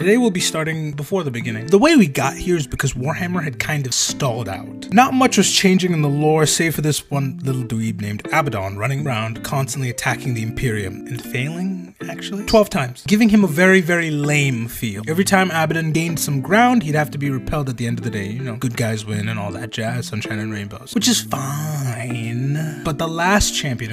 Today we'll be starting before the beginning. The way we got here is because Warhammer had kind of stalled out. Not much was changing in the lore save for this one little dweeb named Abaddon running around constantly attacking the Imperium and failing, actually, 12 times, giving him a very, very lame feel. Every time Abaddon gained some ground, he'd have to be repelled at the end of the day. You know, good guys win and all that jazz, sunshine and rainbows, which is fine. But the last champion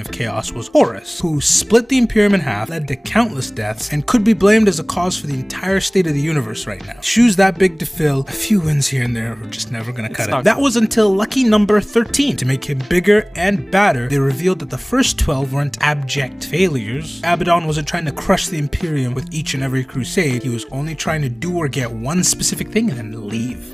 of chaos was Horus, who split the Imperium in half, led to countless deaths, and could be blamed as a cause for the entire state of the universe right now. Shoes that big to fill, a few wins here and there are just never gonna cut it. That was until lucky number 13. To make him bigger and badder, they revealed that the first 12 weren't abject failures. Abaddon wasn't trying to crush the Imperium with each and every crusade, he was only trying to do or get one specific thing and then leave.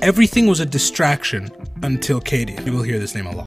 Everything was a distraction until Cadia. You will hear this name a lot.